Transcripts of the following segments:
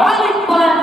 মালিক বলেন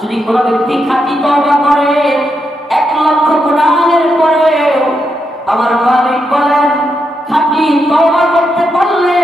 যদি কোনো ব্যক্তি খাঁটি তওবা করে, এক লক্ষ গুনাহের পরে আমার মালিক বলেন, খাঁটি তওবা করতে পারলে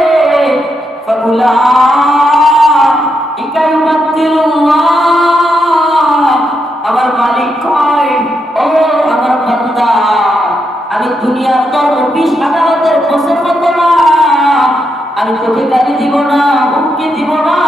ইউবাদদিলুল্লাহ আমার মালিক কয় ও আমার বান্দা আমি দুনিয়ার তোর অফিস আদালতের বসের মতো না আমি তোকে গালি দিব না হুমকি দিব না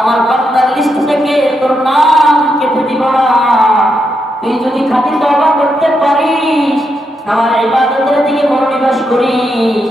আমার বান্দার লিস্ট থেকে তোর নাম কেটে দিব না। তুই যদি খাঁটি তওবা করতে পারিস, আমার ইবাদতের দিকে মনোনিবেশ করিস।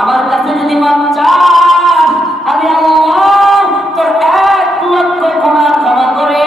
আমার কাছে যদি মাপ চাস, আমি আল্লাহ তোর এক লক্ষ গুনাহ ক্ষমা করে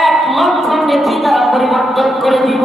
এক লক্ষ নেকি দ্বারা পরিবর্তন করে দিব।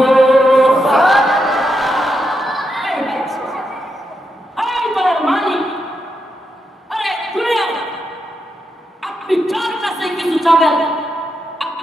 আপনি যার কাছে কিছু চাবেন?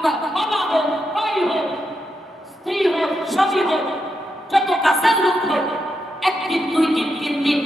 আপনার বাবা হোক, ভাই হোক, স্ত্রী হোক স্বামী হোক, যত কাছের লোক হোক, একদিন দুই দিন তিন দিন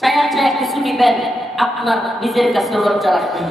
চায়া চায়া কিছু নিবেন, আপনার নিজের কাছে লজ্জা রাখবেন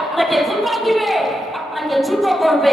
আপনাকে ছোট দিবে, আপনাকে ছোট করবে,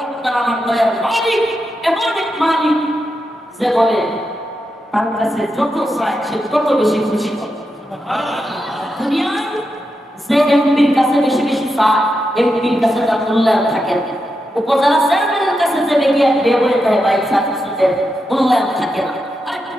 আপনার আমার দয়ার মালিক, এমন এক মালিক যে বলে, তার কাছে যত চায় সে তত বেশি খুশি দুনিয়ায় যে এমপির কাছে বেশি বেশি চায়, এমপির কাছে তার মূল্যায়ন থাকে। উপজেলা চেয়ারম্যানের কাছে যে বেগিয়ে বিয়ে বলে দেয় বাইক সার্ভিসের মূল্যায়ন থাকে না।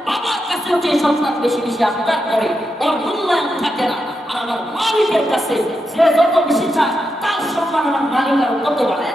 বাবার কাছে যে সন্তান বেশি বেশি আবদার করে, ওর মূল্যায়ন থাকে না। আর আমার মালিকের কাছে যে যত বেশি চায়, তার সম্মান আমার মালিক কত বাড়ায়?